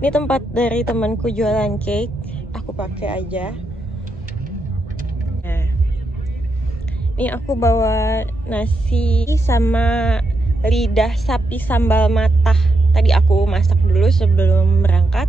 ini tempat dari temanku jualan cake. Aku pakai aja. Nah, ini aku bawa nasi sama lidah sapi sambal matah. Tadi aku masak dulu sebelum berangkat.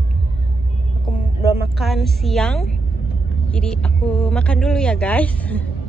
Aku belum makan siang. Jadi aku makan dulu ya guys.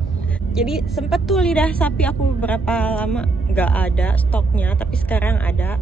Jadi sempet tuh lidah sapi aku beberapa lama nggak ada stoknya, tapi sekarang ada.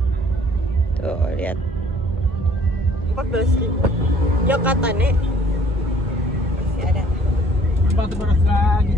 Tuh lihat. 14 ribu. Ya kata nek. Masih ada. Batu beras lagi.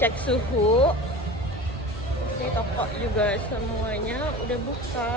Dicek suhu. Di toko juga semuanya udah buka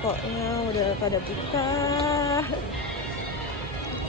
tuh tokonya udah pada buka.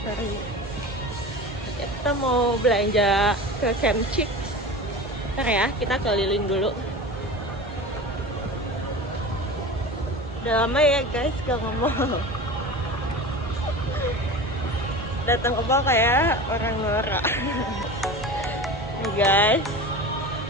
Ya, kita mau belanja ke Kemcik Ntar ya, kita keliling dulu. Udah lama ya guys gak ngomong. Datang ke mall kayak orang norak Nih guys.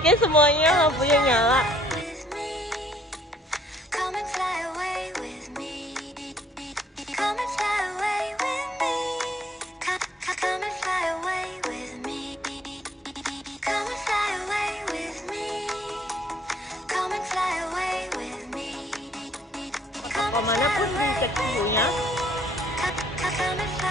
Kayak semuanya lampunya nyala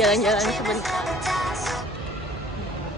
jalan-jalan sebentar.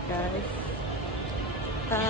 guys. Kita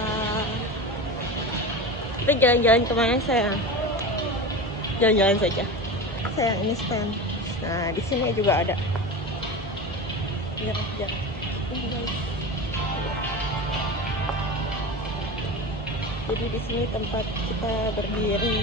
kita jalan-jalan ke mana sayang? Jalan-jalan saja. Sayang ini stand nah di sini juga ada. Ini, guys. jadi di sini tempat kita berdiri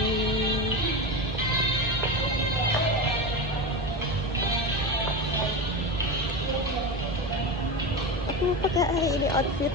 pakai ini outfit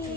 Hmm,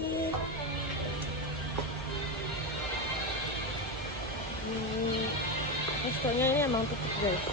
restonya ini emang tutup guys.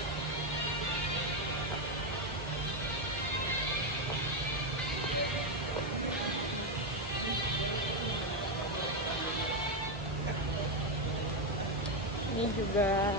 Ini juga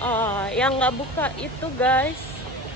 Ah, yang nggak buka itu guys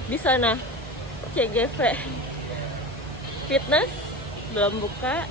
di sana. CGV Fitness. Belum buka.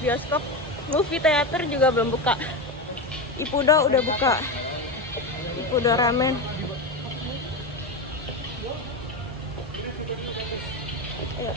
Bioskop. Movie theater juga belum buka. Ipudo udah buka. Ipudo ramen. Ayo.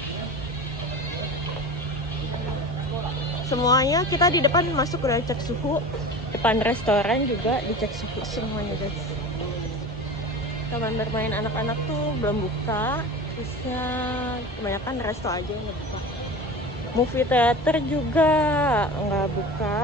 semuanya kita di depan masuk udah cek suhu. Depan restoran juga dicek suhu semuanya guys taman bermain anak-anak tuh belum buka terusnya kebanyakan resto aja yang buka. Movie theater juga nggak buka.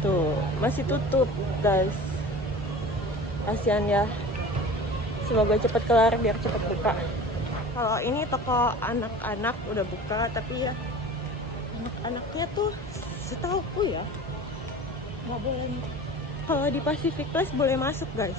Tuh masih tutup guys. Kasihan ya. Semoga cepat kelar biar cepat buka. Kalau ini toko anak-anak udah buka tapi ya anak-anaknya tuh setauku ya nggak boleh kalau di Pacific Place boleh masuk guys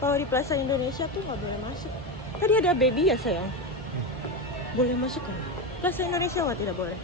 kalau di Plaza Indonesia tuh nggak boleh masuk. Tadi ada baby ya sayang? Boleh masuk kan? Plaza Indonesia wah tidak boleh.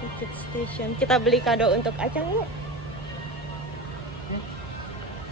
Ticket station. Kita beli kado untuk Acang yuk.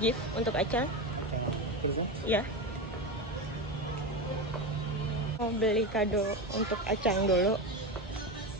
Gift untuk Acang. Ya. Mau beli kado untuk Acang dulu.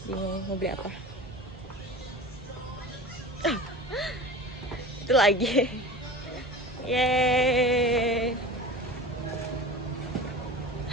Bingung mau beli apa. Itu lagi yeay.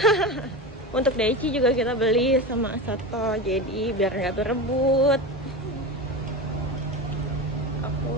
Untuk Daichi juga kita beli sama Sato jadi biar nggak berebut. Aku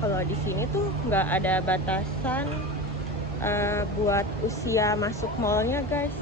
kalau di sini tuh nggak ada batasan uh, buat usia masuk mallnya guys.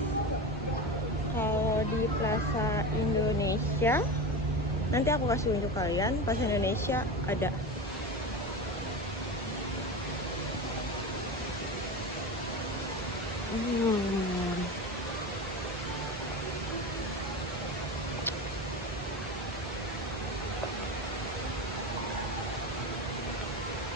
Kalau di Plaza Indonesia nanti aku kasih unjuk kalian Plaza Indonesia ada ini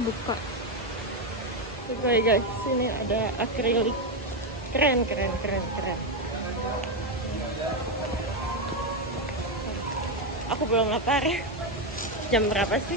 buka Oke guys, sini ada akrilik. Keren, keren, keren, keren. Aku belum lapar. Jam berapa sih?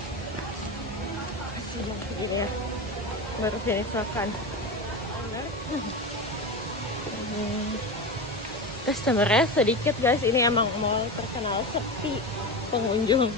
Segini ya. Baru finish makan. Customernya sedikit guys. Ini emang mall terkenal sepi pengunjung.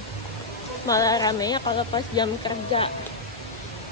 Malah ramenya kalau pas jam kerja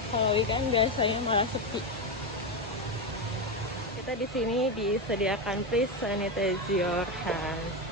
kalau weekend biasanya malah sepi. Kita di sini disediakan please sanitize your hands.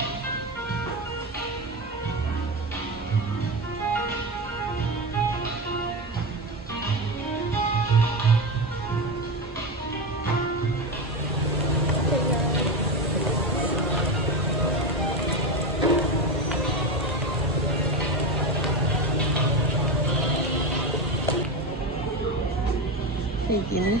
Gini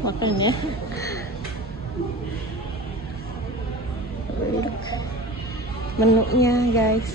makannya Lihat menunya guys.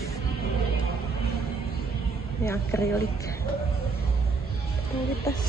Ini akrilik. Kualitas.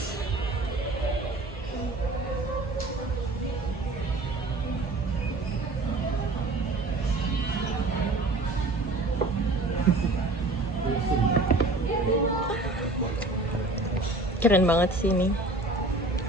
Keren banget sih ini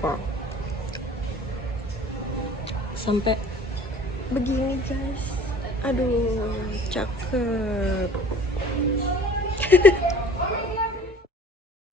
wow sampai begini guys. Aduh cakep.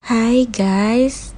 Hai guys,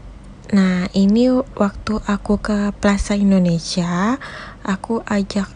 nah ini waktu aku ke Plaza Indonesia, aku ajak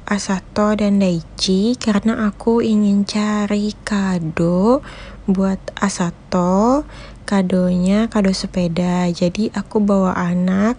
Asato dan Daichi karena aku ingin cari kado buat Asato. Kadonya kado sepeda, jadi aku bawa anak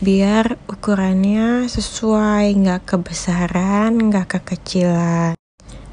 biar ukurannya sesuai, nggak kebesaran, nggak kekecilan.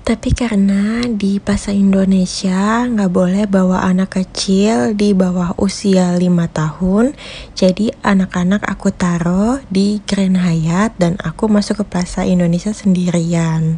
Tapi karena di Plaza Indonesia nggak boleh bawa anak kecil di bawah usia 5 tahun, jadi anak-anak aku taruh di Grand Hyatt dan aku masuk ke Plaza Indonesia sendirian.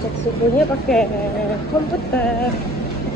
cek pakai komputer.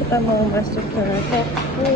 Kita mau masuk ke toko.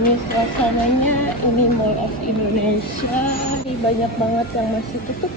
Ini suasananya ini Mall of Indonesia. Ini banyak banget yang masih tutup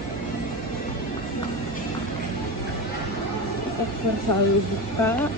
toko selalu buka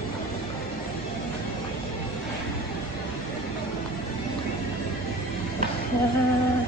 Nah,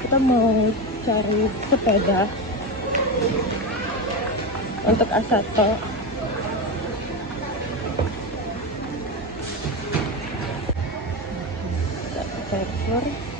kita mau cari sepeda untuk Asato. Carrefour.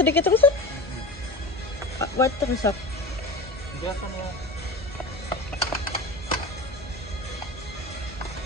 Sedikit rusak. Ah, Buat ya.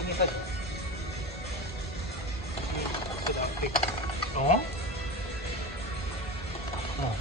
Ini saja. Ini sudah fix. Oh? Oh.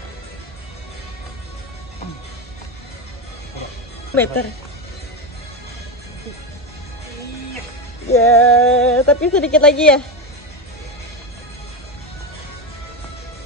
Meter. Ya, tapi sedikit lagi ya.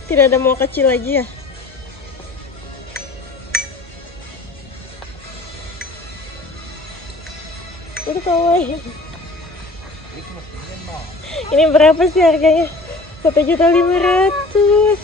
Tidak ada mau kecil lagi ya. Kawaii. Ini berapa sih harganya? Satu juta lima ratus.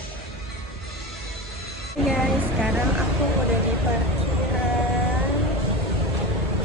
Guys, sekarang aku udah di parkiran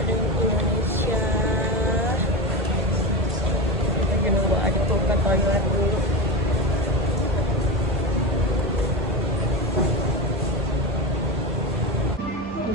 Ada di Indonesia. Lagi nunggu adikku ke toilet dulu.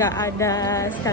Nggak ada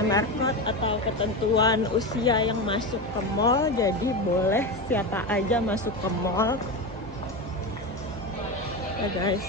barcode atau ketentuan usia yang masuk ke mall jadi boleh siapa aja masuk ke mall. Ya guys.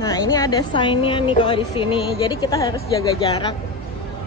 Nah ini ada signnya nih kalau di sini. Jadi kita harus jaga jarak.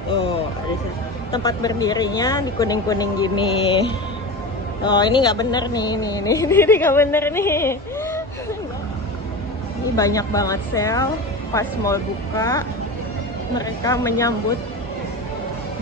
Oh ada tempat berdirinya di kuning kuning gini. Oh ini nggak bener nih, ini ini ini nggak bener nih. Ini banyak banget sale pas mall buka. Mereka menyambut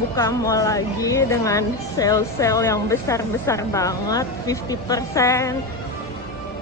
buka mall lagi dengan sale-sale yang besar-besar banget, 50%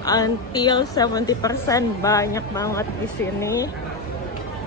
until 70% banyak banget di sini.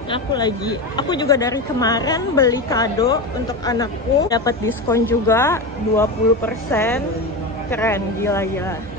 Aku lagi, aku juga dari kemarin beli kado untuk anakku, dapat diskon juga 20% keren gila gila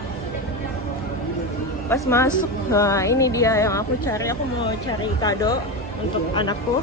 pas masuk nah ini dia yang aku cari. Aku mau cari kado untuk anakku.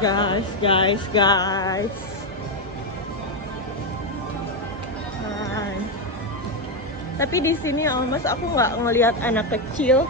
Guys guys guys. Hai. tapi di sini almost aku nggak ngelihat anak kecil.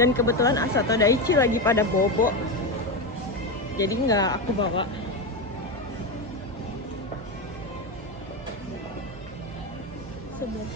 Dan kebetulan Asato Daichi lagi pada bobo. Jadi nggak aku bawa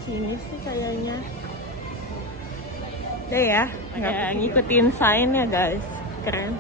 sini sih kayaknya. Deh ya. Nggak ngikutin sign ya guys. Keren.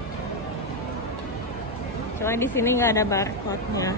Cuma di sini nggak ada barcode nya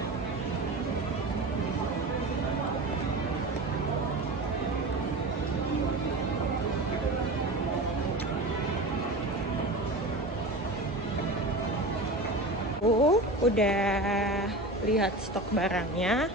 Oh, udah lihat stok barangnya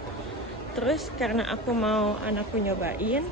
terus karena aku mau anakku nyobain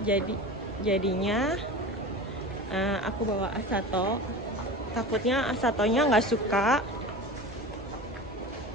jadi jadinya uh, aku bawa asato. Takutnya asatonya nggak suka.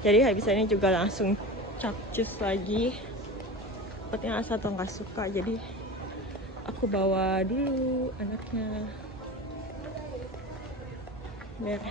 Jadi habis ini juga langsung capcus lagi. Takutnya asato nggak suka jadi aku bawa dulu anaknya. Biar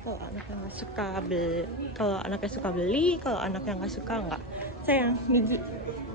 kalau anaknya nggak suka beli kalau anaknya suka beli kalau anaknya nggak suka nggak sayang Migi Ya,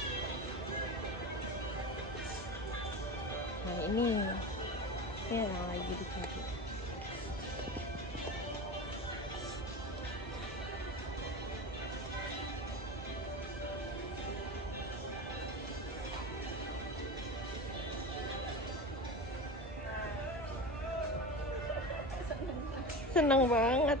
Seneng banget.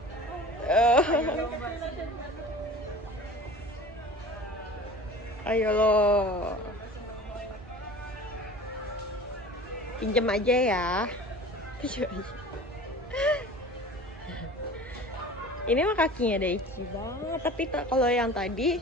Eh. Ayo lo. Pinjam aja ya. Ini mah kakinya Daichi banget, tapi kalau yang tadi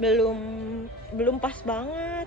belum belum pas banget.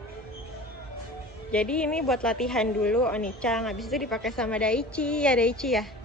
Jadi ini buat latihan dulu Onicang, habis itu dipakai sama Daichi ya Daichi ya.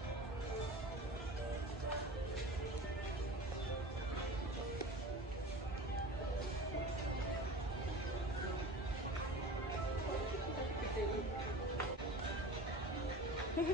Ngeng,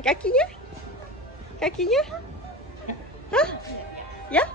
kakinya? Kakinya? Hah? Ya?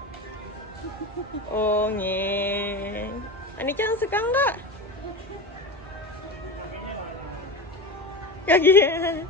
Oh, ngeng. Anichan suka nggak? Kakinya. Ngeng.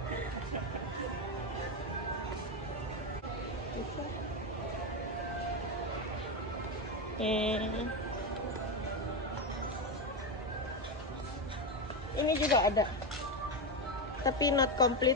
Tapi not complete.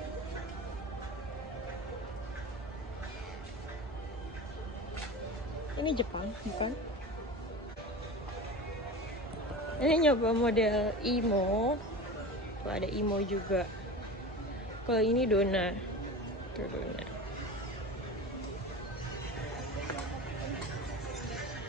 Ini Jepang, bukan? Ini nyoba model Imo. Tuh ada Imo juga. Kalau ini Dona. Tuh Dona.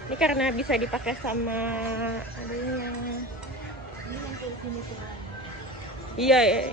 Ini karena bisa dipakai sama adanya. Iya, iya.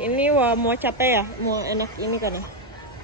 Ini wah mau capek ya, mau enak ini kan ya?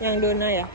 Yang dona ya.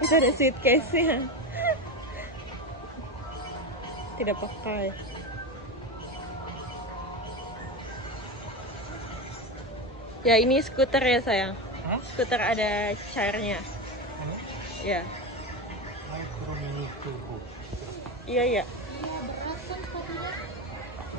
Itu ada suitcase-nya. Tidak pakai. Ya ini skuter ya sayang. Hah? Skuter ada charnya. Ano? Ya. Iya ya.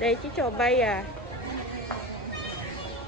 Daichi coba ya.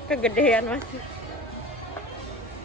Kegedean masih.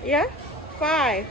Ya, five.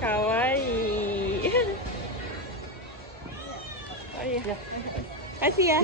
Kawaii. Kasih ya.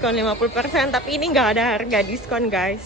Diskon 50% tapi ini nggak ada harga diskon guys.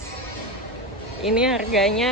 Ini harganya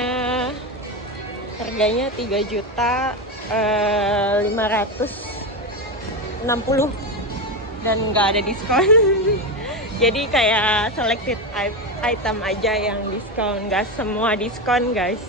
harganya 3 juta eh, 560 dan nggak ada diskon. Jadi kayak selected item aja yang diskon. Nggak semua diskon guys.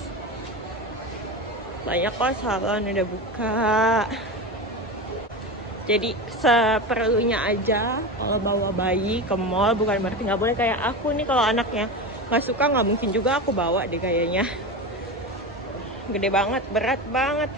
Banyak kok salon udah buka jadi seperlunya aja kalau bawa bayi ke mall bukan berarti nggak boleh. Kayak aku nih kalau anaknya nggak suka nggak mungkin juga aku bawa deh kayaknya. Gede banget berat banget.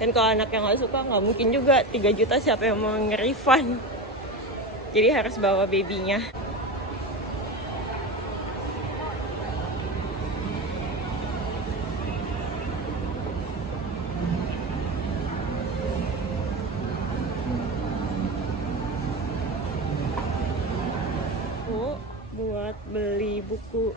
Dan kalau anaknya nggak suka nggak mungkin juga. 3 juta siapa yang mau nge-refund? Jadi harus bawa babynya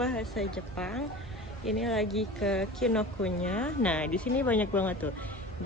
bahasa Jepang. Ini lagi ke Kinokunya. Nah, di sini banyak banget tuh.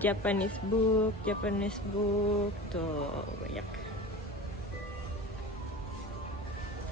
Japanese book, Japanese book, tuh banyak.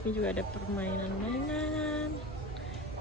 Ini juga ada permainan-mainan.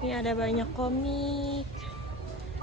Ini ada banyak komik.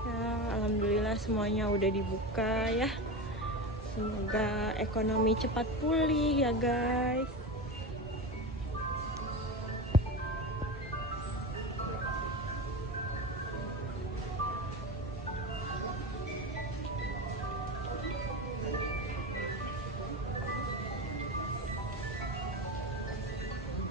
Ya, alhamdulillah semuanya udah dibuka ya. Semoga ekonomi cepat pulih ya guys.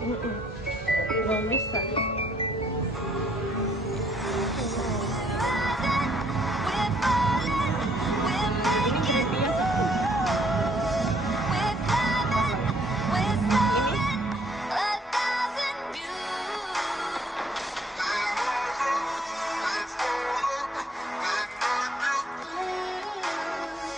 嗯嗯，我没事。嗯嗯